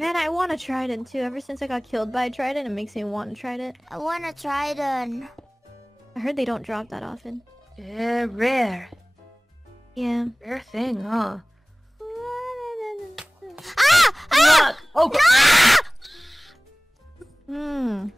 Man, I want a trident too. Ever since I got killed by a trident, it makes me want a trident. I want a trident. I heard they don't drop that often. Yeah, rare. Yeah. Rare thing, huh? Ah! Ah! Look. Oh, Ah! Hmm. Mm.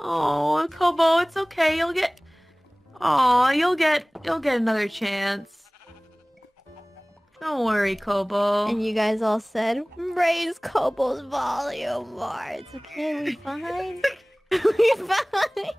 oh, Kobo, it's okay. You'll get. Oh, you'll get. You'll get another chance. Don't worry, Kobo. And you guys all said, raise Kobo's volume more. It's okay, we fine. we fine.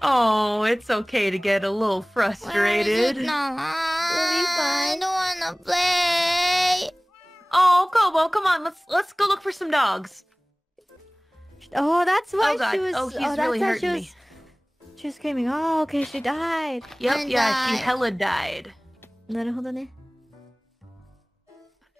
Oh, it's okay to get a little Where is it frustrated. now? Ah, I don't wanna play. Oh, Kobo, come on. Let's let's go look for some dogs. Oh, that's why Oh, God. she was. Oh, he's that's really hurting she was. me. She was screaming. Oh, okay, she died. Yep, I yeah, she hella died. No, no, hold on there.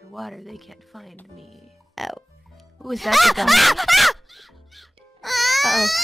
Underwater, they can't find me. Oh. Who is that? the? Uh-oh.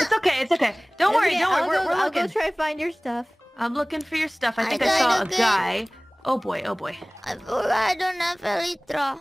It's okay, it's okay. Don't worry, Okay, don't worry. I'll We're, go, we're I'll go try to find your stuff. I'm looking for your stuff. I I think I, died saw a guy. Oh boy, oh boy. I I don't have elytra.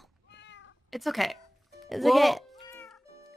It's okay. It's Well, okay.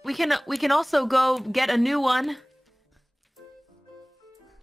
We can we can also go get a new one.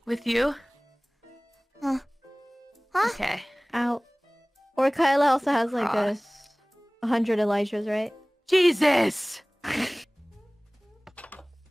With you. Huh? Huh? Okay. Out. Or Kaela also has like a, Cross. a hundred Elijahs, right? Jesus.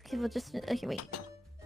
Okay, we'll just okay. Wait.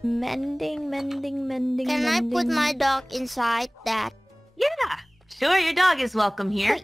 Mending, mending, mending. Can I put my dog inside that Yeah. Sure, your dog is welcome here.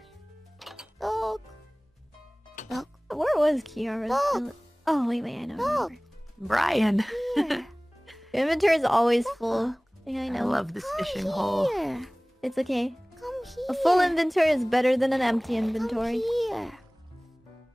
dog? Dog. Where was Kiara? Look. Oh wait, wait, I know. I Look. remember. Brian. Here. Inventory is always full. Yeah, I I love this Come fishing hole. here. It's okay. A full inventory is better than an empty inventory. Come here.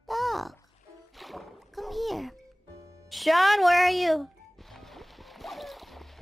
Dog. Come here. Sean, where are you?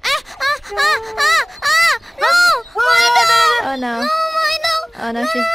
Ah, ah, ah, ah, ah! No! Oh my dog! Oh, no. No, my dog! Oh, no, no she's...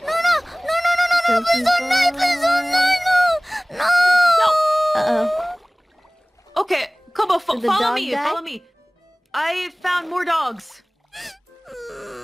No, no, no, no, no, no, no, no, please don't die, please don't die, no! No! no. Uh-oh. Okay, Kobo, fo follow me, die? follow me. I found more dogs.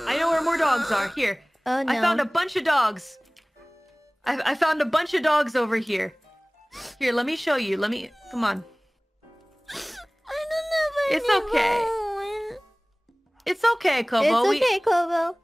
I know where more dogs are. Here. Oh no. I found a bunch of dogs. I, I found a bunch of dogs over here. Here, let me show you. Let me... Come on. I don't have It's okay. phone. It's okay, Kobo. It's We- okay, Kobo.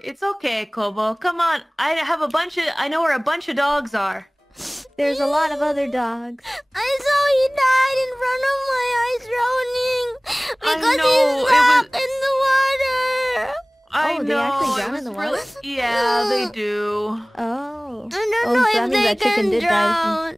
It's okay, Kobo. Come on. I have a bunch of... I know where a bunch of dogs are. There's a lot of other dogs. I saw he died in front of my eyes drowning I because know, he's it was- I Oh, they actually drown in the water? Yeah, they do. Oh. I don't Oh, know oh, so if means they that chicken can did drown.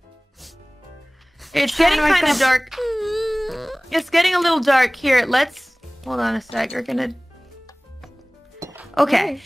It's getting kind of dark. It's getting a little dark here. Let's hold on a sec. We're gonna. Okay,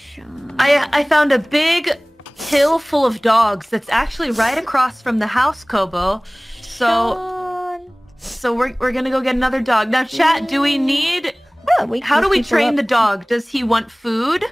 I I found a big hill full of dogs that's actually right across from the house, Kobo. So so we're we're gonna go get another dog. Now, chat. Do we need? Oh, wake How do we train up. the dog? Does he want food?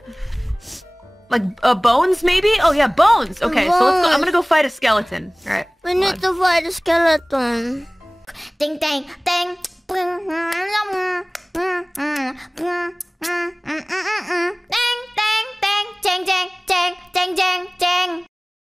Like uh, bones, maybe? Oh yeah, bones. Okay, so let's go. I'm gonna go fight a skeleton. All right. We need on. to fight a skeleton. Ding ding ding.